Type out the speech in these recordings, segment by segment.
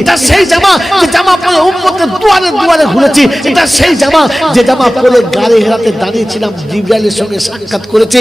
এটা সেই জামা যে জামা পরে উম্মতের দুয়ারে দুয়ারে ঘুরেছি। এটা সেই জামা যে জামা পরে গাড়ি হেরাতে দাঁড়িয়েছিলাম, জিব্রাইলের সঙ্গে সাক্ষাৎ করেছি।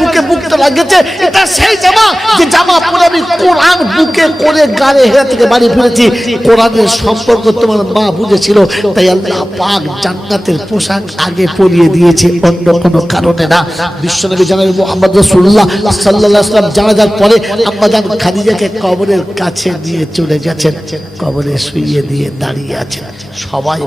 বুকে বুকটা লাগিয়েছে। এটা সেই জামা যে জামা পরে আমি কোরআন বুকে করে গাড়ি হেরা থেকে বাড়ি ফিরেছি। কোরআনের সম্পর্ক তোমার মা বুঝেছিল, তাই আল্লাহ পাক জান্নাতের পোশাক আগে পরিয়ে দিয়েছে, অন্য কোনো কারণে না। বিশ্বনবী জানাবি মোহাম্মদ রাসূলুল্লাহ সাল্লাল্লাহু আলাইহি ওয়াসাল্লাম জানাজার পরে আম্মাজান খাদিজাকে কবরের কাছে নিয়ে চলে গেছেন, কবরে শুইয়ে দিয়ে দাঁড়িয়ে আছেন। সবাই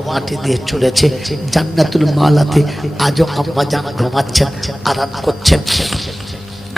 মাটি দিয়ে চলেছে। জান্নাতুল মালাতে আজও আম্মা জান ঘুমাচ্ছেন, আরাম করছেন।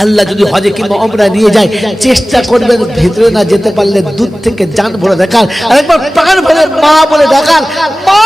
আল্লাহ যদি হজে কিংবা অমরা নিয়ে যায়, চেষ্টা করবেন ভিতরে না যেতে পারলে দূর থেকে জান ভরে দেখার। আরেকবার প্রাণ ভরে মা বলে দেখার মা!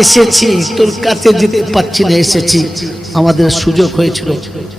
এসেছি, তোর কাছে যেতে পারছি না, এসেছি। আমাদের সুযোগ হয়েছিল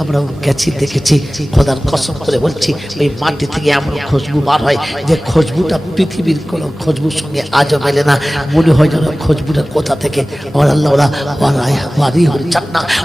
আমরা গেছি, দেখেছি, খোদার কসম করে বলছি, ওই মাটি থেকে এমন খুশবু বার হয় যে খুশবুটা পৃথিবীর কোনো খুশবুর সঙ্গে আজও মেলে না। মনে হয় যেন খুশবুটা কোথা থেকে? আমার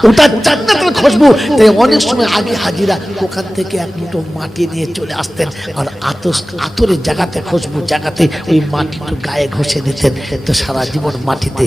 ওটা চান্নাতের খুশবু তাই অনেক সময় আগে হাজিরা ওখান থেকে এক মুঠো মাটি নিয়ে চলে আসতেন, আর আতস আতরের জায়গাতে খুশবু জায়গাতে ওই মাটি একটু গায়ে ঘষে নিতেন। তো সারা জীবন মাটিতে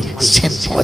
পাওয়া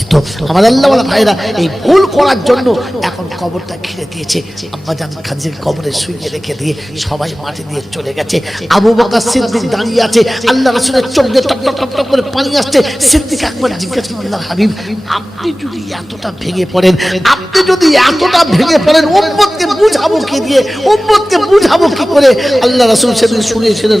আমার আল্লাহ ভাইরা এই ভুল করার জন্য এখন কবরটা ঘিরে দিয়েছে। আম্মা জান খাদিজাকে কবরে শুয়ে রেখে দিয়ে সবাই মাটি দিয়ে চলে গেছে। আবু বকর সিদ্দিক দাঁড়িয়ে আছে। আল্লাহ রাসূলের চোখ দিয়ে টপ টপ টপ করে পানি আসছে। সিদ্দিক একবার জিজ্ঞেস করলেন, আল্লাহ হাবিব, আপনি যদি এতটা ভেঙে পড়েন, আপনি যদি এতটা ভেঙে পড়েন, উম্মতকে বুঝাবো কি দিয়ে? উম্মতকে বুঝাবো কি করে? আল্লাহ রাসূল সেদিন শুনিয়েছিলেন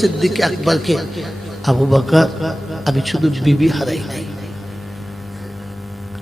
সিদ্দিক আকবরকে, আবু বকর, আমি শুধু বিবি হারাই নাই।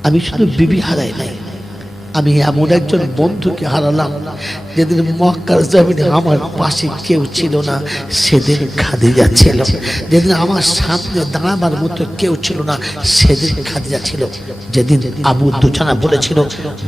আমি শুধু বিবি হারাই নাই। আমি এমন একজন বন্ধুকে হারালাম, যেদিন মক্কার জমিনে আমার পাশে কেউ ছিল না, সেদিন খাদিজা ছিল। যেদিন আমার সামনে দাঁড়াবার মতো কেউ ছিল না, সেদিন খাদিজা ছিল। যেদিন আবু দুজানা বলেছিল,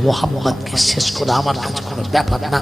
মোহাম্মদকে শেষ করা আমার কাছে কোনো ব্যাপার না।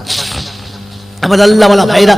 আমার আল্লাহ ভাইরা,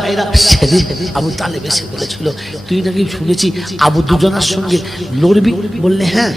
সেদিন আবু তালেব এসে বলেছিল, তুই নাকি শুনেছি আবু দুজনার সঙ্গে লড়বি? বললে হ্যাঁ।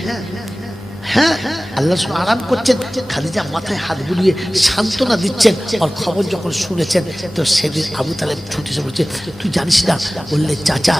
হ্যাঁ আল্লাহ আরাম করছেন খালিজা মাথায় হাত বুলিয়ে সান্ত্বনা দিচ্ছেন আর খবর যখন শুনেছেন, তো সেদিন আবু তালেব ছুটে বলছে, তুই জানিস না? বললে, চাচা,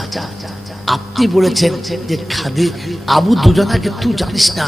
আপনি বলেছেন যে খাদি, আবু দুজনাকে তুই জানিস না।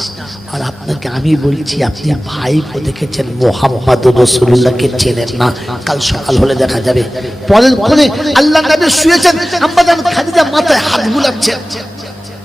আর আপনাকে আমি বলছি, আপনি ভাই দেখেছেন, মোহাম্মদ রসুল্লাহকে চেনেন না। কাল সকাল হলে দেখা যাবে। পরের কোণে আল্লাহ শুয়েছেন আম্মাদান খাদিজা মাথায় হাত বুলাচ্ছেন।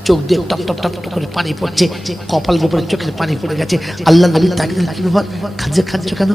চোখ দিয়ে টপ টপ টপ করে পানি পড়ছে, কপাল গোপরে চোখের পানি পড়ে গেছে। আল্লাহ নবী তাকে কি ব্যাপার? খাদ্য খাচ্ছ কেন?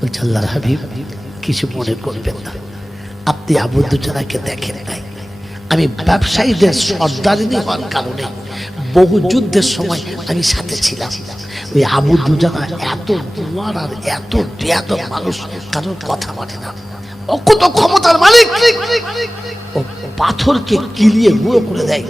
বলছে আল্লাহর হাবিব, কিছু মনে করবেন না। আপনি আবু দুজনাকে দেখেন নাই। আমি ব্যবসায়ীদের সর্দারিনী হওয়ার কারণে। বহু যুদ্ধের সময় আমি সাথে ছিলাম। ওই আবু দুজনা এত দুয়ার আর এত এত মানুষ, কারোর কথা মানে না। অকত ক্ষমতার মালিক! ও পাথরকে কিলিয়ে গুঁড়ো করে দেয়।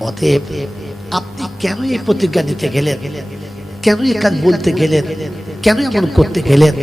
অতএব আপনি কেন এই প্রতিজ্ঞা নিতে গেলেন? কেন এই কাজ বলতে গেলেন? কেন এমন করতে গেলেন?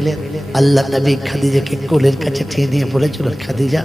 আল্লাহ নবী খাদিজাকে কোলের কাছে টেনে নিয়ে বলেছিল, খাদিজা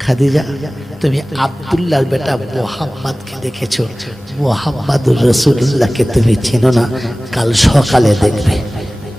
খাদিজা, তুমি আব্দুল্লাহর বেটা মোহাম্মদকে দেখেছ? মোহাম্মদ রসুল্লাহকে তুমি চেনো না? কাল সকালে দেখবে,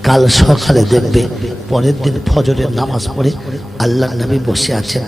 কাল সকালে দেখবে। পরের দিন ফজরের নামাজ পড়ে আল্লাহ নবী বসে আছেন।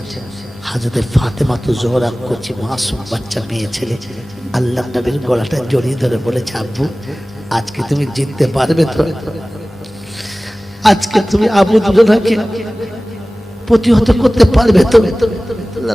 হাজরতে ফাতেমা তো জোহরা করছি, মাসুম বাচ্চা, মেয়ে, ছেলে। আল্লাহ নবীর গলাটা জড়িয়ে ধরে বলেছে, আব্বু, আজকে তুমি জিততে পারবে তো? আজকে তুমি আবু দুজনাকে প্রতিহত করতে পারবে তো?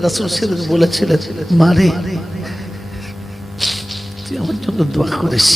রাসূল সেদিন বলেছিলেন মারে তুই আমার জন্য দোয়া করিস।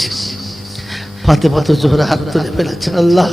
ফাতেমা তো জোহরা হাত তুলে ফেলেছেন আল্লাহ।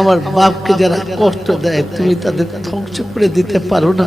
আমার বাপকে যারা কষ্ট দেয়, তুমি তাদের ধ্বংস করে দিতে পারো না।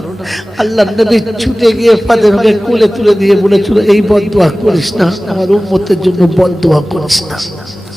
আল্লাহ নবী ছুটে গিয়ে ফাতেমাকে কোলে তুলে দিয়ে বলেছিল, এই বদ দোয়া করিস না, আমার উম্মতের জন্য বদ দোয়া করিস না।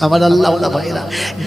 আমার আল্লাহ ভাইরা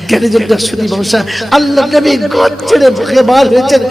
জ্ঞানী জনটা শুনি ভাষা আল্লাহ নবী গদ ছেড়ে ভুগে বার হয়েছেন।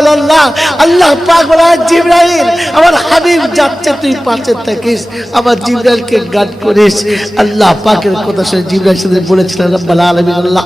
আলাল্লাহ। আল্লাহ পাক বলা জিবরাইল। আমার হাবিব যাচ্ছে, তুই পাশে থাকিস। আমার জিবরাইলকে গার্ড করিস। আল্লাহ পাকের কথা শুনে জিবরাইল সাথে বলেছিলেন, রব্বাল আল্লাহ,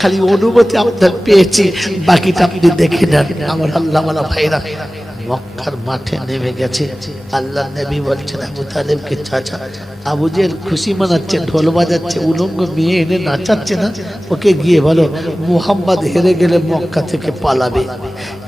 খালি অনুমতি আপনার পেয়েছি। বাকিটা আপনি দেখে নেন। আমার আল্লাহ ভাইরা। মক্কার মাঠে নেমে গেছে। আল্লাহ নবী বলছেন, আবু তালেবকে চাচা, আবু জেল খুশি মানাচ্ছে, ঢোল বাজাচ্ছে, উলঙ্গ মেয়ে এনে নাচাচ্ছে না? ওকে গিয়ে বলো, মুহাম্মদ হেরে গেলে মক্কা থেকে পালাবে।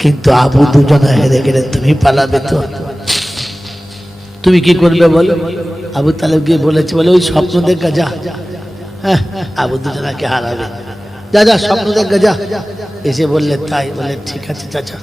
কিন্তু আবু দুজনা হেরে গেলে তুমি পালাবে তো? তুমি কি করবে বলো? আবু তালেব গিয়ে বলেছে, বলে, ওই স্বপ্ন দেখা যা হ্যাঁ আবু দুজনাকে হারাবে। যা যা স্বপ্ন দেখা যা এসে বললে, তাই। বলে, ঠিক আছে, চাচা।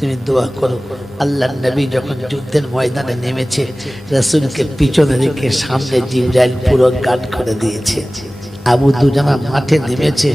তুমি দোয়া করো। আল্লাহ নবী যখন যুদ্ধের ময়দানে নেমেছে, রসুলকে পিছনে রেখে সামনে জিব্রাইল পুরো গার্ড করে দিয়েছে। আবু দুজনা মাঠে নেমেছে,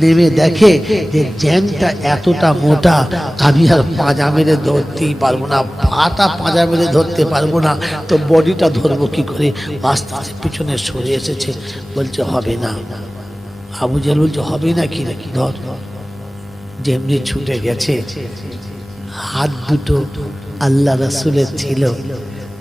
নেমে দেখে যে জ্যাংটা এতটা মোটা, আমি আর পাঁজা মেরে ধরতেই পারব না পাটা পাঁজা মেরে ধরতে পারব না, তো বডিটা ধরবো কি করে? আস্তে আস্তে পিছনে সরে এসেছে, বলছে, হবে না। আবু জাল বলছে, হবে না কি নাকি ধর। যেমনি ছুটে গেছে হাত দুটো আল্লাহ রসুলের ছিল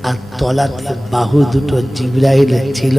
আর তলাতে বাহু দুটো জিব্রাইলের ছিল।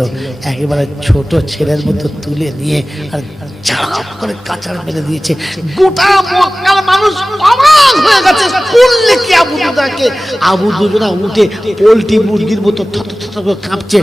একেবারে ছোট ছেলের মতো তুলে নিয়ে আর ঝাপ করে কাঁচার মেরে দিয়েছে। গোটা মক্কার মানুষ অবাক হয়ে গেছে। করলে কি আবু দুদাকে আবু দুজনা উঠে পোলট্রি মুরগির মতো থত থত করে কাঁপছে।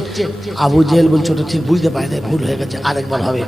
আবু জেল বলছে, ওটা ঠিক বুঝতে পারে না ভুল হয়ে গেছে, আরেকবার হবে।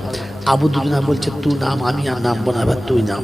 আবু দুজনা বলছে তুই নাম আমি আর নামবো না, এবার তুই নাম।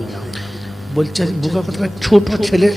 বলছে বোকার কথা ছোট ছেলে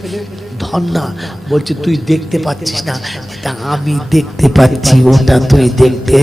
ধন না বলছে, তুই দেখতে পাচ্ছিস না। আমি দেখতে পাচ্ছি, ওটা তুই দেখতে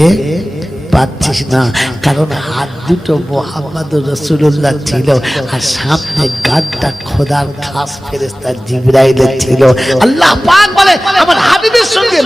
পাচ্ছিস না। কারণ হাত দুটো মোহাম্মদ রসুল্লাহ ছিল আর সামনে গানটা খোদার খাস ফেরেস্তার জিব্রাইলের ছিল। আল্লাহ পাক বলে, আমার হাবিবের সঙ্গে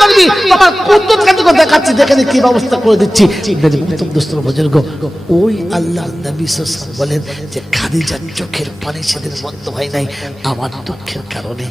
করবি। তোমার দেখাচ্ছি, দেখে কি ব্যবস্থা করে দিচ্ছি। দোস্তর ওই আল্লাহ নবী বলেন যে, খাদিজার চোখের পানি সেদিন বন্ধ হয় নাই। আমার দুঃখের কারণে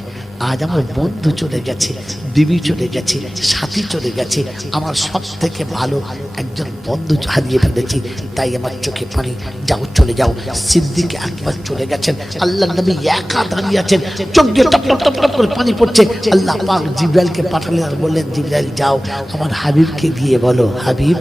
আজ আমার বন্ধু চলে গেছে, বিবি চলে গেছে, সাথী চলে গেছে। আমার সব থেকে ভালো একজন বন্ধু হারিয়ে ফেলেছি, তাই আমার চোখে পানি। যাও, চলে যাও। সিদ্দিকে একবার চলে গেছেন। আল্লাহ নবী একা দাঁড়িয়ে আছেন। চোখ দিয়ে টপ টপ টপ করে পানি পড়ছে। আল্লাহ পাক জিব্রাইলকে পাঠালেন আর বললেন, জিব্রাইল, যাও। আমার হাবিবকে দিয়ে বলো, হাবিব,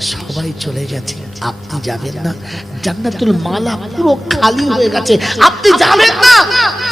সবাই চলে গেছে। আপনি যাবেন না। জান্নাতুল মালা পুরো খালি হয়ে গেছে। আপনি যাবেন না।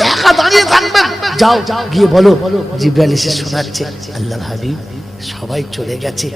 একা দাঁড়িয়ে থাকবেন। যাও, গিয়ে বলো। জিব্রাইল এসে শোনাচ্ছে, আল্লাহর হাবিব সবাই চলে গেছে।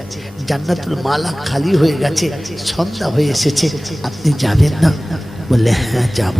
জান্নাতুল মালা খালি হয়ে গেছে। সন্ধ্যা হয়ে এসেছে। আপনি যাবেন না? বললে হ্যাঁ যাব।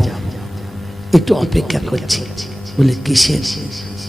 একটু অপেক্ষা করছি। বলে কিসের?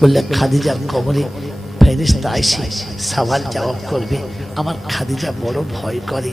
বললে, খাদিজার কবরে ফেরিস্তা এসে সওয়াল জবাব করবে। আমার খাদিজা বড় ভয় করে।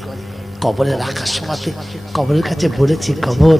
কবরে রাখার সময়তে কবরের কাছে বলেছি, কবর,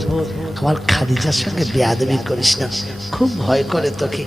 আমার খাদিজার সঙ্গে বেয়াদবি করিস না। খুব ভয় করে তোকে,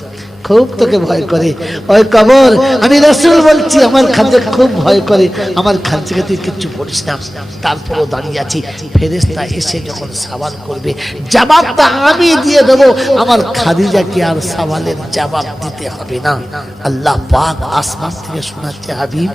খুব তোকে ভয় করে। ওই কবর, আমি রসুল বলছি, আমার খাদ্যে খুব ভয় করে। আমার খাদ্যকে তুই কিচ্ছু বলিস না। তারপরও দাঁড়িয়ে আছি। ফেরেস্তা এসে যখন সওয়াল করবে, জবাবটা আমি দিয়ে দেবো। আমার খাদিজাকে আর সওয়ালের জবাব দিতে হবে না। আল্লাহ পাক আসমান থেকে শোনাচ্ছে, হাবিব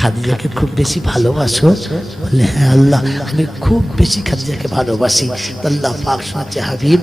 খাদিজাকে খুব বেশি ভালোবাসো। বলে হ্যাঁ আল্লাহ, আমি খুব বেশি খাদিজাকে ভালোবাসি। আল্লাহ পাক শোনাচ্ছে হাবিব,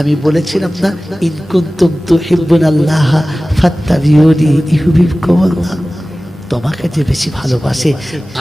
আমি বলেছিলাম না, ইন কুনতুম তুহিব্বুন আল্লাহ ফাত্তাবিউনি ইহুবিব আল্লাহ তোমাকে যে বেশি ভালোবাসে,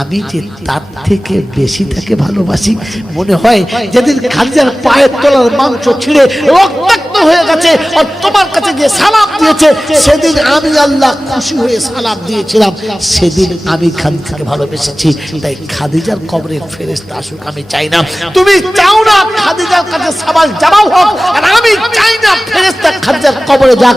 আমি যে তার থেকে বেশি তাকে ভালোবাসি। মনে হয় যেদিন খাদিজার পায়ের তলার মাংস ছিঁড়ে রক্তাক্ত হয়ে গেছে আর তোমার কাছে যে সালাম দিয়েছে, সেদিন আমি আল্লাহ খুশি হয়ে সালাম দিয়েছিলাম। সেদিন আমি খাদিজাকে ভালোবেসেছি, তাই খাদিজার কবরে ফেরেস্তা আসুক, আমি চাই না। তুমি চাও না খাদিজার কাছে সবার জবাব হোক, আর আমি চাই না ফেরেস্তা খাদিজার কবরে যাক।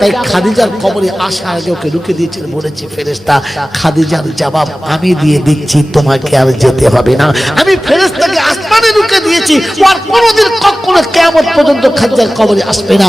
তাই খাদিজার কবরে আসার আগে ওকে রুকে দিয়েছিল বলেছি ফেরেস্তা খাদিজার জবাব আমি দিয়ে দিচ্ছি, তোমাকে আর যেতে হবে না। আমি ফেরেস্তাকে আসমানে রুকে দিয়েছি, আর কোনোদিন কখনো কেমন পর্যন্ত খাদিজার কবরে আসবে না।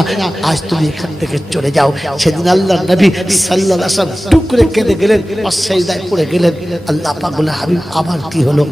আজ তুমি এখান থেকে চলে যাও। সেদিন আল্লাহ নবী সাল্লাল্লাহু আলাইহি ওয়াসাল্লাম টুকরে কেঁদে গেলেন অসাইদায় পড়ে গেলেন। আল্লাহ পাক বলে হাবিব, আবার কি হলো?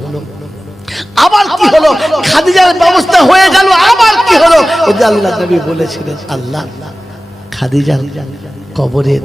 আবার কি হলো? খাদিজার ব্যবস্থা হয়ে গেল, আবার কি হলো? আল্লাহ নবী বলেছিলেন, আল্লাহ, খাদিজার কবরের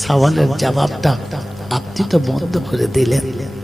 সওয়ালের জবাবটা আপনি তো বন্ধ করে দিলেন।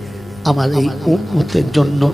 আমার এই উম্মতের জন্য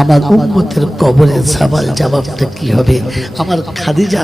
আমার উম্মতের কবরের সওয়াল জবাবটা কি হবে? আমার খাদিজা,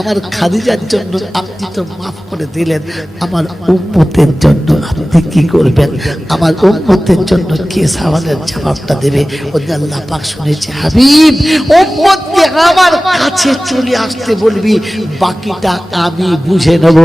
আমার খাদিজার জন্য আপনি তো মাফ করে দিলেন। আমার উম্মতের জন্য আপনি কি করবেন? আমার উম্মতের জন্য কে সওয়ালের জবাবটা দেবে? ওদের আল্লাহ পাক শুনেছে, হাবিব, উম্মতকে আমার কাছে চলে আসতে বলবি। বাকিটা আমি বুঝে নেব।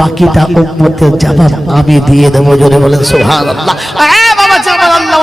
বাকিটা উম্মতের জবাব আমি দিয়ে দেবো। জোরে বলেন, সুবহানাল্লাহ।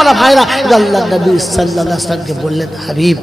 আমার ভাইরা আল্লাহ নবী সাল্লাল্লাহু আলাইহি ওয়াসাল্লামকে বললেন হাবিব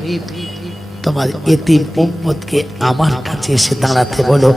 তোমার এতিম উম্মতকে আমার কাছে এসে দাঁড়াতে বলো,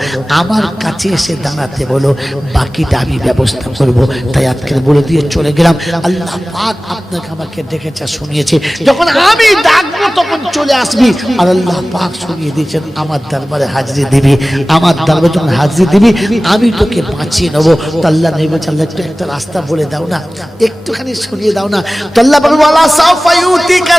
আমার কাছে এসে দাঁড়াতে বলো, বাকিটা আমি ব্যবস্থা করব। তাই আজকে বলে দিয়ে চলে গেলাম। আল্লাহ পাক আপনাকে আমাকে ডেকেছে, শুনিয়েছে। যখন আমি ডাকবো তখন চলে আসবি। আর আল্লাহ পাক শুনিয়ে দিয়েছেন, আমার দরবারে হাজিরি দিবি। আমার দরবারে যখন হাজিরি দিবি, আমি তোকে বাঁচিয়ে নেব। তো আল্লাহ নেই বলছে আল্লাহ একটু একটা রাস্তা বলে দাও না, একটুখানি শুনিয়ে দাও না। তো আল্লাহ বলব আল্লাহ সাউফা ইউতিকা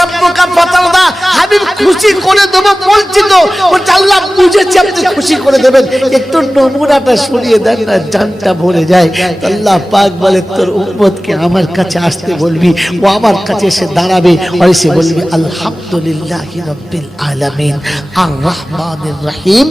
রাব্বুকা ফাতারদা। হাবিব খুশি করে দেবো বলছি তো বলছে, আল্লাহ বুঝেছি, আপনি খুশি করে দেবেন। একটু নমুনাটা শুনিয়ে দেন না, জানটা ভরে যায়। আল্লাহ পাক বলে, তোর উম্মতকে আমার কাছে আসতে বলবি, ও আমার কাছে এসে দাঁড়াবে। আর এসে বলবি, আলহামদুলিল্লাহ রাব্বিল আলামিন আর রহমানির রহিম,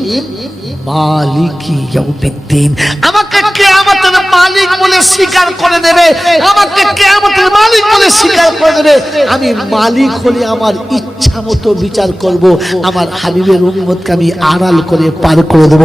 মালিকি ইয়াউমিদ্দিন। আমাকে কিয়ামতের মালিক বলে স্বীকার করে দেবে, আমাকে কিয়ামতের মালিক বলে স্বীকার করে দেবে। আমি মালিক হলে আমার ইচ্ছা মতো বিচার করব আমার হাবিবের উম্মতকে আমি আড়াল করে পার করে দেব।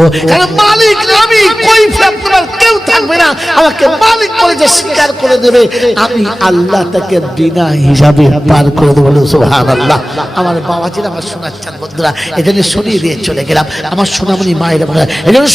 মালিক আমি কেউ থাকবে না। আমাকে মালিক বলে যে স্বীকার করে দেবে। আমি আল্লাহ তাকে বিনা হিসাবে পার করে দেবো আমার আমার শোনাচ্ছেন বন্ধুরা শুনিয়ে দিয়ে চলে গেলাম। আমার সোনামণি মায়ের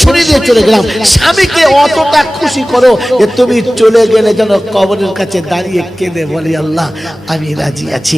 শুনিয়ে দিয়ে চলে গেলাম। স্বামীকে অতটা খুশি করো যে তুমি চলে গেলে যেন কবরের কাছে দাঁড়িয়ে কেঁদে বলি, আল্লাহ, আমি রাজি আছি।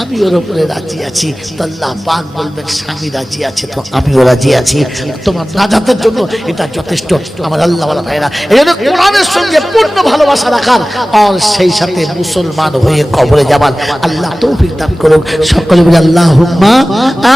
আমি ওর উপরে রাজি আছি। আল্লাহ বলবেন স্বামী রাজি আছে তো আমিও রাজি আছি তোমার নাজাতের জন্য এটা যথেষ্ট আমার আল্লাহ ভাইরা এই জন্য কোরআনের সঙ্গে পূর্ণ ভালোবাসা রাখার আর সেই সাথে মুসলমান হয়ে কবরে যাবার আল্লাহ তৌফিক দান করুক সকলে বলে আল্লাহুম্মা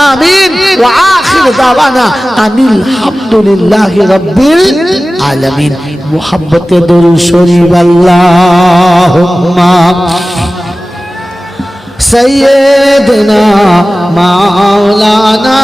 আমিন ওয়া আখির দাওয়ানা আনিল হামদুলিল্লাহি রাব্বিল আলামিন মুহাব্বতে দরুদ শরীফ আল্লাহুম্মা سيدنا মাওলানা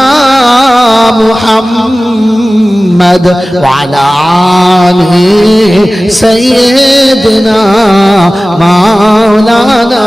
মুহাম্মদ ওয়ালা আলি সাইয়্যিদিনা মাওলানা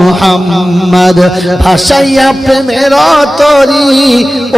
মুহাম্মদ। ভাষাইয়া প্রেমের তরি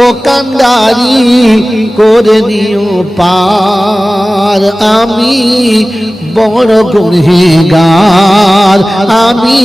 ও কান্দারি করনিও পার। আমি বড় গুণহেগার আমি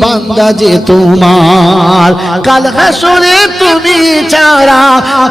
বান্দা যে তোমার। কাল হাসরে তুমি ছাড়া,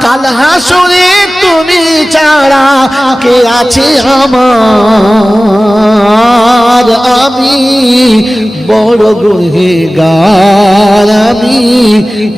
কাল হাসরে তুমি ছাড়া কে আছে আমার? আমি বড় গুনহেগার আমি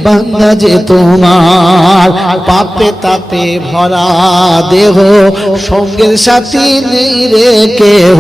বান্দা যে তোমার, পাপে তাপে ভরা দেহ, সঙ্গের সাথী নেই রে কেহ।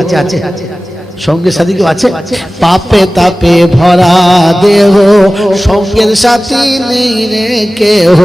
আচ্ছা আচ্ছা। সঙ্গের সাথী কেউ আছে? পাপে তাপে ভরা দেহ। সঙ্গের সাথী নেই রে কেহ।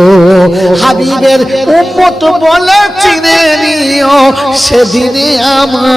হাবিবের উম্মত বলে চিনে নিও সেদিনে আমার।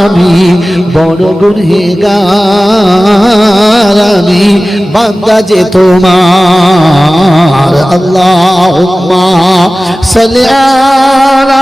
আমি বড় গুনহেগার আমি বান্দা যে তোমার। আল্লাহ সাল্লাল্লাহু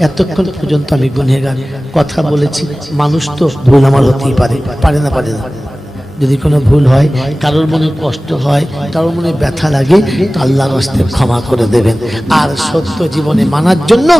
এতক্ষণ পর্যন্ত আমি কথা বলেছি। মানুষ তো ভুল আমার হতেই পারে পারে না পারে না। যদি কোনো ভুল হয়, কারোর মনে কষ্ট হয়, কারোর মনে ব্যথা লাগে আল্লাহর ক্ষমা করে দেবেন। আর সত্য জীবনে মানার জন্য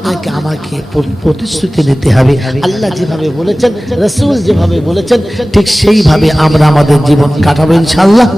আপনাকে আমাকে প্রতিশ্রুতি নিতে হবে। আল্লাহ যেভাবে বলেছেন, রসুল যেভাবে বলেছেন, ঠিক সেইভাবে আমরা আমাদের জীবন কাটাবো ইনশাল্লাহ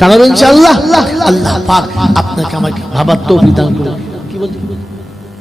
কাটাবো ইনশাল্লাহ আল্লাহ পাক আপনাকে আমাকে ভাবার তো বিধান করুন কি বলছি?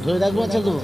ধরে রাখব আচ্ছা দেবো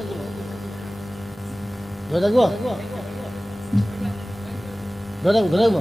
ধরে রাখব?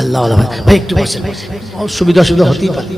আল্লাহ ভাই একটু অসুবিধা অসুবিধা হতেই পারে।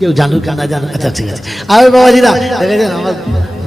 কেউ জানুক না জানুক। আচ্ছা ঠিক আছে। আর বাবাজিরা, দেখেছেন আমার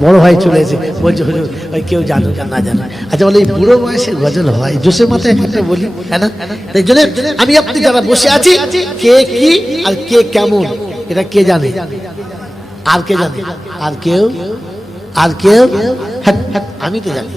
বড় ভাই চলে এসে বলছে হুজুর ভাই কেউ জানুক আর না জানুক। আচ্ছা বলে এই বুড়ো বয়সে গজল হয়। জোসের মাথায় একটা বলি হ্যাঁ না তাই জন্য আমি আপনি যারা বসে আছি কে কি আর কে কেমন এটা কে জানে? আর কে জানে? আর কেউ? আর কেউ? হ্যাঁ, হ্যাঁ, আমি তো জানি।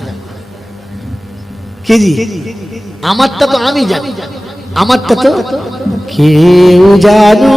কে জি? আমারটা তো আমি জানি। আমারটা তো কেউ জানো।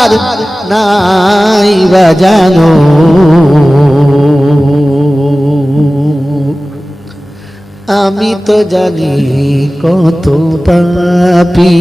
কার নাই বা জানো। আমি তো জানি কত পাপি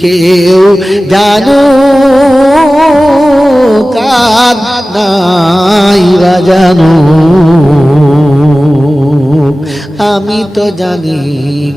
কেউ জানো। কার নাই বা জানো। আমি তো জানি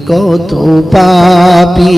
কত পাপি।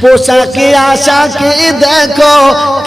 পোশাকে আশাকে দেখো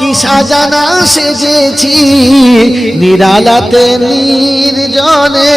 কি সাজানা সেজেছি নিরালাতে নির্জনে,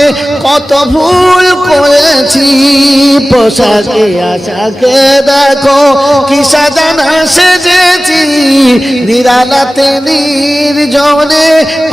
কত ভুল করেছি। পোশাকে, আশাকে দেখো কি সাজানা সেজেছি নিরালাতে নির্জনে,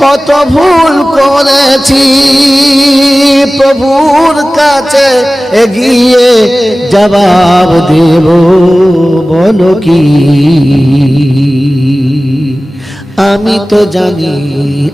কত ভুল করেছি। প্রভুর কাছে এগিয়ে জবাব দেব বলো কি? আমি তো জানি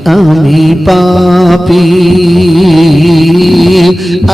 আমি পাপি।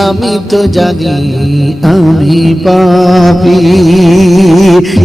আমি তো জানি আমি পাপি।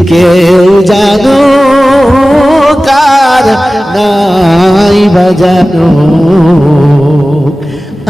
কেউ জানো কার নাই বাজানো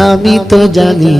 আমি তো জানি,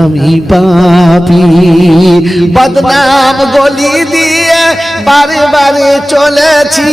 আমি পাপি বদনাম গলি দিয়ে বারে বারে চলেছি,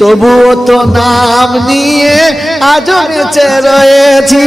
তবুও তো নাম নিয়ে আজও বেঁচে রয়েছি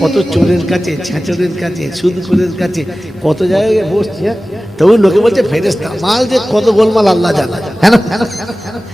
কত চোরের কাছে ছেঁচড়ের কাছে, সুদখোরের কাছে, কত জায়গায় বসছে হ্যাঁ? তবু লোকে বলছে ফেরেস্তা মাল যে কত গোলমাল, আল্লাহ জানা হ্যাঁ?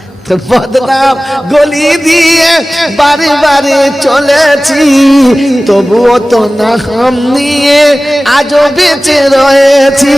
তো বদনাম গলি দিয়ে বারে বারে চলেছি, তবুও তো নাম নিয়ে আজও বেঁচে রয়েছি।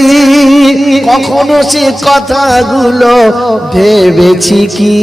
কখনো সে কথাগুলো ভেবেছি কি?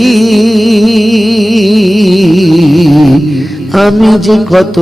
আমি যে কত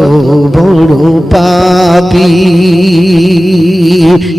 বড় পাপি,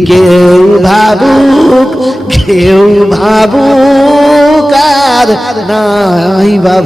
কেউ ভাবুক কেউ ভাবুক আর নাই বা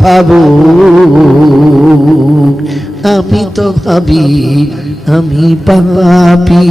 আমি তো ভাবি আমি পাপি।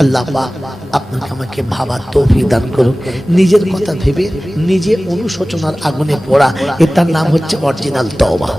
আল্লাহ আপনাকে আমাকে ভাবার তৌফিক দান করুন। নিজের কথা ভেবে নিজে অনুশোচনার আগুনে পড়া, এটার নাম হচ্ছে অরিজিনাল তওবা।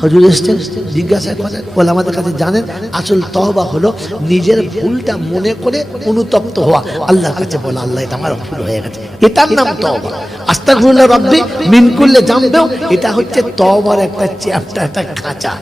হজুর এসছেন, জিজ্ঞাসা করেন, বলে আমাদের কাছে জানেন, আসল তওবা হলো নিজের ভুলটা মনে করে অনুতপ্ত হওয়া। আল্লাহর কাছে বলা, আল্লাহ, এটা আমার ভুল হয়ে গেছে। এটার নাম তওবা। আস্তাগফিরুল্লাহ রাব্বি, মিন কুল্লি জামবেও এটা হচ্ছে তওবার একটা চ্যাপ্টার, একটা খাঁচা।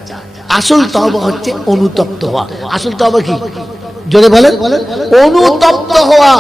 আসল তওবা হচ্ছে অনুতপ্ত হওয়া। আসল তওবা কি? জোরে বলেন। অনুতপ্ত হওয়া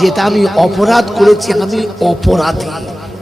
যেটা আমি অপরাধ করেছি আমি অপরাধী।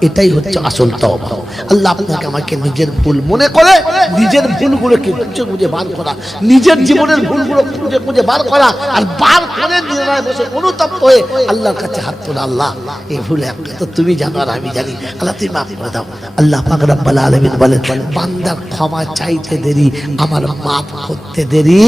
এটাই হচ্ছে আসল তওবা। আল্লাহ আপনাকে আমাকে নিজের ভুল মনে করে, নিজের ভুলগুলোকে খুঁজে খুঁজে বার করা, নিজের জীবনের ভুলগুলো খুঁজে খুঁজে বার করা আর বার করে নিজেরায় বসে অনুতপ্ত হয়ে আল্লাহর কাছে হাত তোলা। আল্লাহ, এই ভুল তো তুমি জানো আর আমি জানি। আল্লাহ, তুমি মাফ করে দাও। আল্লাহ পাক রব্বুল আলামিন বলেন, বান্দার ক্ষমা চাইতে দেরি, আমার মাফ করতে দেরি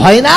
হয় না।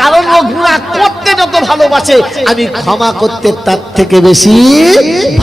কারণ ও গুনাহ করতে যত ভালোবাসে, আমি ক্ষমা করতে তার থেকে বেশি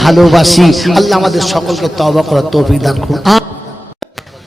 ভালোবাসি। আল্লাহ আমাদের সকলকে তওবা করার তৌফিক দান করুন।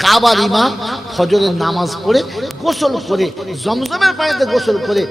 কাবার ইমাম ফজরের নামাজ পড়ে গোসল করে জমজমের পানিতে গোসল করে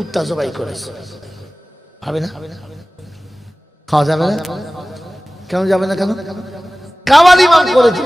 উত্তা জবাই করেছে। হবে না? খাওয়া যাবে না? কেন যাবে না কেন? কাবার ইমাম করেছে।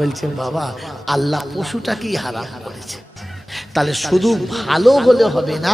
বলছেন বাবা আল্লাহ পশুটাকেই হারাম করেছে। তাহলে শুধু ভালো হলে হবে না,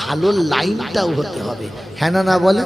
ভালো লাইনটাও হতে হবে। হ্যাঁ না না বলে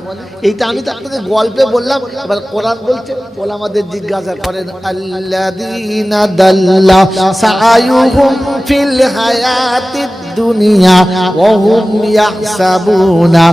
এইটা আমি তো আপনাদের গল্পে বললাম, এবার কোরআন বলছে বলে আমাদের জিজ্ঞাসা করেন, আল্লাযীনা দাল্লা সাআয়ুহুম ফিল হায়াতিদ দুনিয়া ওয়া হুম ইয়াহসাবুনা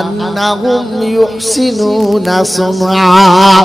আন্নাহুম ইউহসিনুনা সুনআ।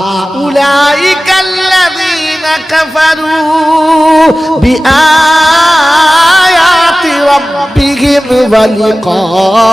উলাইকা আল্লাযীনা কাফারু বিআয়াতি ربهم ولقائه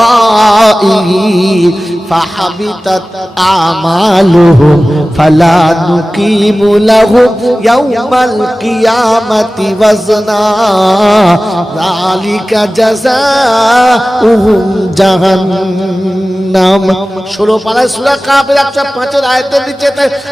فحبطت أعمالهم فلا نقيم لهم يوم القيامة وزنا ذلك جزاؤهم جهنم ষোলো পাড়ায় সুরা কাপের একশো পাঁচের আয়তের নিচে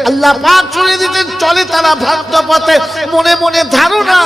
আল্লাহ পাক শুনে দিচ্ছেন চলে তারা ভ্রান্ত পথে মনে মনে ধারণা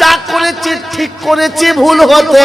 যা করেছে ঠিক করেছে ভুল হতে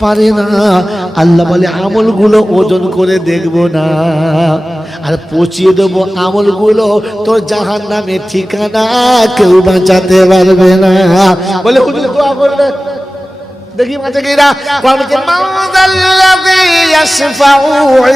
পারে না। আল্লাহ বলে, আমলগুলো ওজন করে দেখব না। আর পচিয়ে দেবো আমলগুলো, তোর জাহান নামে ঠিকানা কেউ বাঁচাতে পারবে না। বলে দোয়া করবে দেখি মাঝে গিরা ইয়াশফাউ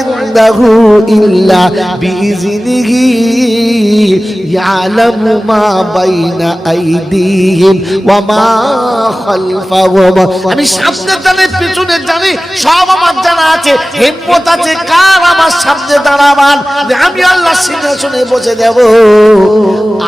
ইনদাহু ইল্লা ইয়ালামু মা বাইনা আইদিহিম ওয়া মা খালফাহুম। আমি সামনে জানি, পিছনে জানি, সব আমার জানা আছে, হিম্মত আছে, কার আমার সামনে দাঁড়াবার? যে আমি আল্লাহ সিংহাসনে বসে দেব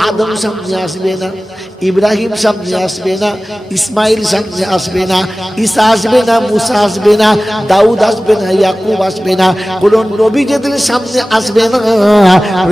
আদম সামনে আসবে না। ইব্রাহিম সামনে আসবে না, ইসমাইল সামনে আসবে না, ঈসা আসবে না, মুসা আসবে না, দাউদ আসবে না, ইয়াকুব আসবে না, কোন নবী যেদিন সামনে আসবে না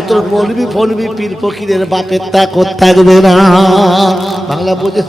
তোর মৌলবি ফলবি পীর ফকিরের বাপের তাকত থাকবে না। বাংলা বোঝে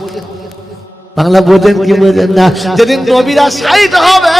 বাংলা বোঝেন কি বোঝেন না? যেদিন নবীরা সাইড হবে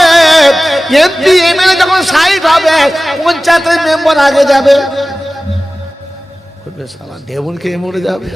এমপি এমএলএ যখন সাইড হবে, পঞ্চায়েতের মেম্বার আগে যাবে। দেবন খেয়ে মরে যাবে?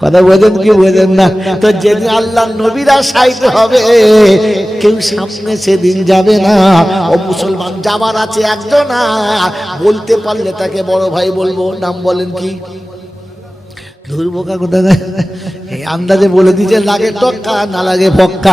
কথা বোঝেন কি বোঝেন না? তো যেদিন আল্লাহ নবীরা সাইতে হবে, কেউ সামনে সেদিন যাবে না। ও মুসলমান যাবার আছে একজন বলতে পারলে তাকে বড় ভাই বলব, নাম বলেন কি? ধুরবোকা এই আন্দাজে বলে দিছে লাগে টক্কা না লাগে ফক্কা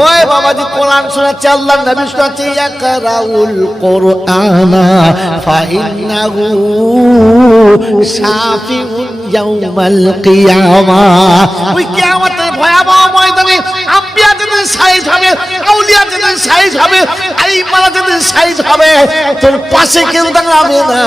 ওই বাবাজি কোরআন শোনাচ্ছে, আল্লাহ নবী শোনাচ্ছে, ইয়াকরাউল কোরআনা, ফাইন্নাহু শাফিউন ইয়াউমাল কিয়ামা। ওই কিয়ামতের ভয়াবহ ময়দানে আম্বিয়া যেদিন সাইজ হবে যেদিন সাইজ হবে আইমারা সাইজ হবে, তোর পাশে কেউ দাঁড়াবে না।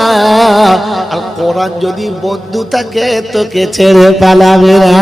আর কোরআন যদি বন্ধু থাকে, তোকে ছেড়ে পালাবে না।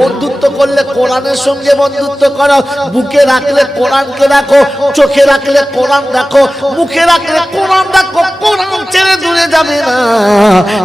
বন্ধুত্ব করলে কোরআনের সঙ্গে বন্ধুত্ব করো। বুকে রাখলে কোরআনকে রাখো, চোখে রাখলে কোরআন রাখো, মুখে রাখলে কোরআন রাখো, কোরআন ছেড়ে দূরে যাবে না।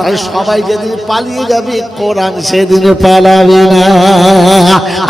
আর সবাই যেদিন পালিয়ে যাবে, কোরআন সেদিন পালাবে না।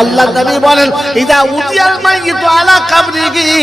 আল্লাহ নবী বলেন, ইদা উদিয়াল মাইয়িতু আলা কাবরিহি।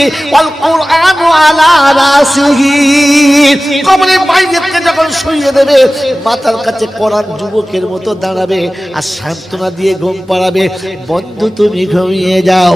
যুবকের মতো দাঁড়াবে আর সান্ত্বনা দিয়ে ঘুম পাড়াবে, বন্ধু, তুমি ঘুমিয়ে যাও,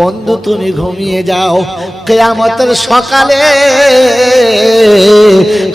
বন্ধু, তুমি ঘুমিয়ে যাও, কেয়ামতের সকালে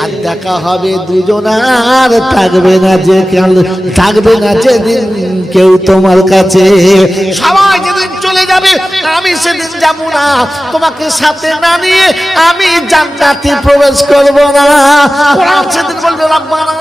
আর দেখা হবে দুজনার থাকবে না যে থাকবে না যেদিন কেউ তোমার কাছে। সবাই যাবে, আমি সেদিন যাব না। তোমাকে সাথে না নিয়ে আমি জান্নাতে প্রবেশ করব না। কোরআন সেদিন বলবে, রাব্বানা,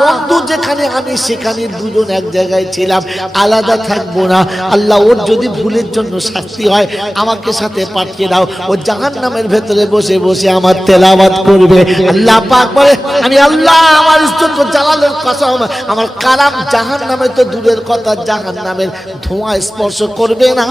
বন্ধু যেখানে আমি, সেখানে দুজন এক জায়গায় ছিলাম, আলাদা থাকব না। আল্লাহ ওর যদি ভুলের জন্য শাস্তি হয়, আমাকে সাথে পাঠিয়ে দাও। ও জাহান্নামের ভেতরে বসে বসে আমার তেলাবাদ করবে। আল্লাহ পাক বলে, আমি আল্লাহ, আমার ইজ্জত জালালের কসম, আমার কালাম জাহান্নামে তো দূরের কথা, জাহান্নামের ধোঁয়া স্পর্শ করবে না।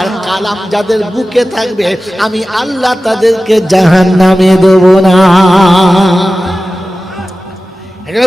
আর কালাম যাদের বুকে থাকবে, আমি আল্লাহ তাদেরকে জাহান নামে দেব না।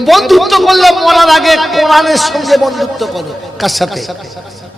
বন্ধুত্ব করলে, মরার আগে কোরআনের সঙ্গে বন্ধুত্ব করো কার সাথে?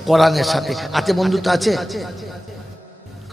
কোরআনের সাথে। আছে বন্ধুত্ব আছে?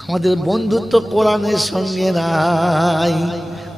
আমাদের বন্ধুত্ব কোরআনের সঙ্গে নাই।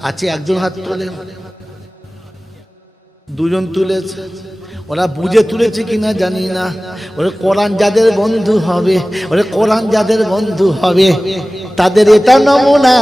আছে একজন হাত তোলেন। দুজন তুলেছে। ওরা বুঝে তুলেছে কিনা জানি না। ওরা কোরআন যাদের বন্ধু হবে, ওরা কোরআন যাদের বন্ধু হবে, তাদের এটা নমুনা।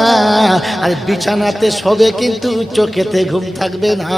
আর বিছানাতে শোবে কিন্তু চোখেতে ঘুম থাকবে না।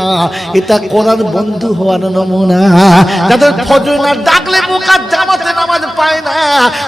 এটা কোরআন বন্ধু হওয়ার নমুনা। যাদের ফজর ডাকলে আর জামাতে নামাজ পায় না।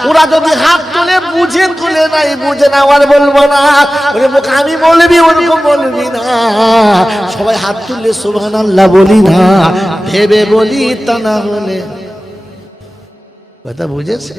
ওরা যদি হাত তুলে বুঝে তুলে নাই, বুঝে না আর বলব না। ওরে মুখ আমি বলবি, ওরকম বলবি না। সবাই হাত তুললে সুবহান আল্লাহ বলি না ভেবে বলি তা না হলে। কথা বুঝেছে?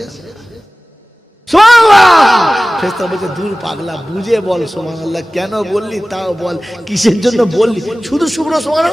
দূর পাগলা, বুঝে বল সোমান আল্লাহ কেন বললি তাও বল, কিসের জন্য বললি? শুধু শুভ্র সোমান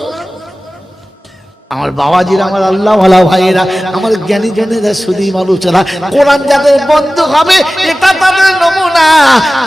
আমার বাবাজিরা, আমার আল্লাহ ভালা ভাইয়েরা, আমার জ্ঞানী জনেরা শুধুই মানুষেরা, কোরআন যাদের বন্ধ হবে, এটা তাদের নমুনা।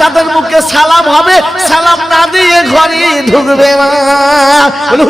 তাদের মুখে সালাম হবে, সালাম না দিয়ে ঘরে ঢুকবে না। বলে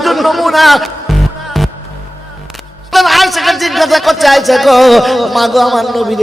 নবীর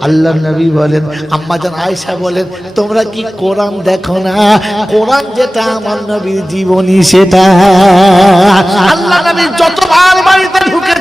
আল্লাহ নবী বলেন আয়সা তোমরা কি কোরআন দেখো না? কোরআন যেটা আমার নবীর জীবনী, সেটা। আল্লাহ নবী যতবার বাড়িতে ঢুকে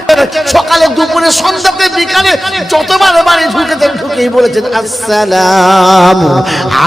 সকালে দুপুরে, সন্ধ্যাতে, বিকালে যতবার বাড়ি ঢুকেছেন ঢুকেই বলেছেন, আসসালাম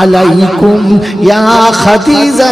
আলাইকুম ইয়া খাদিজা।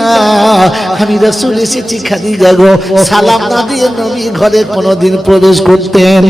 আমি রাসূল এসেছি, খাদিজা গো, সালাম না দিয়ে নবী ঘরে কোনোদিন প্রবেশ করতেন।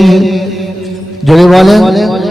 যদি বলেন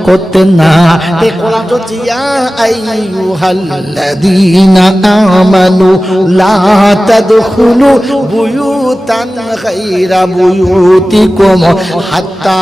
করতেন না। কোরআন হচ্ছে ইয়া আইয়ুহাল্লাযীনা আমানু লা তাদখুলু বুয়ুতান গায়রা বুয়ুতিকুম হাত্তা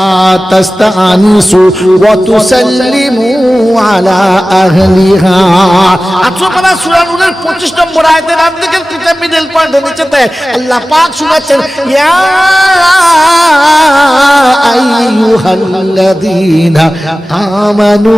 তাস্তানিসু ওয়া তুসাল্লিমু আলা আহলিহা। আঠারো পারা সূরা নূরের 25 নম্বর আয়াতের থেকে কিতাব মিডল পয়েন্টের নিচেতে আল্লাহ পাক শোনাচ্ছেন ইয়া আইয়ুহাল্লাযীনা আমানু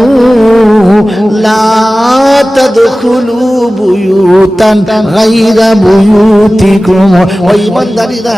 লা তাদখুলু বুয়ুতান গায়রা বুয়ুতিকুম। ও ঈমানদারীরা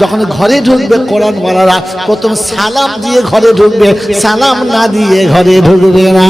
যখন ঘরে ঢুকবে কোরআন ওয়ালারা প্রথম সালাম দিয়ে ঘরে ঢুকবে, সালাম না দিয়ে ঘরে ঢুকবে না।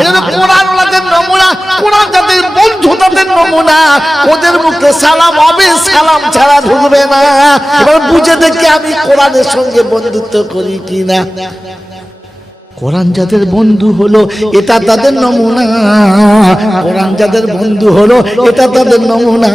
এটা কোরআন নমুনা, কোরআন যাদের বন্ধু, তাদের নমুনা, ওদের মুখে সালাম হবে, সালাম ছাড়া ঢুকবে না। এবার বুঝে দেখে আমি কোরআনের সঙ্গে বন্ধুত্ব করি কিনা। কোরআন যাদের বন্ধু হলো, এটা তাদের নমুনা। কোরআন যাদের বন্ধু হলো, এটা তাদের নমুনা।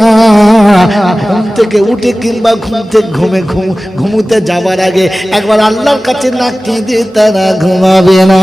ঘুম থেকে উঠে কিংবা ঘুম থেকে ঘুমে ঘুম, ঘুমুতে যাবার আগে একবার আল্লাহর কাছে না কেঁদে তারা ঘুমাবে না।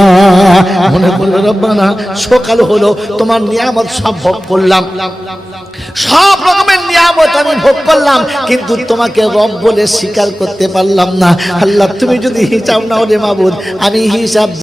মনে করবে রব্বানা, সকাল হলো, তোমার নিয়ামত সব ভোগ করলাম। সব রকমের নিয়ামত আমি ভোগ করলাম, কিন্তু তোমাকে রব বলে স্বীকার করতে পারলাম না। আল্লাহ, তুমি যদি হিসাব নাও রে মাবুদ, আমি হিসাব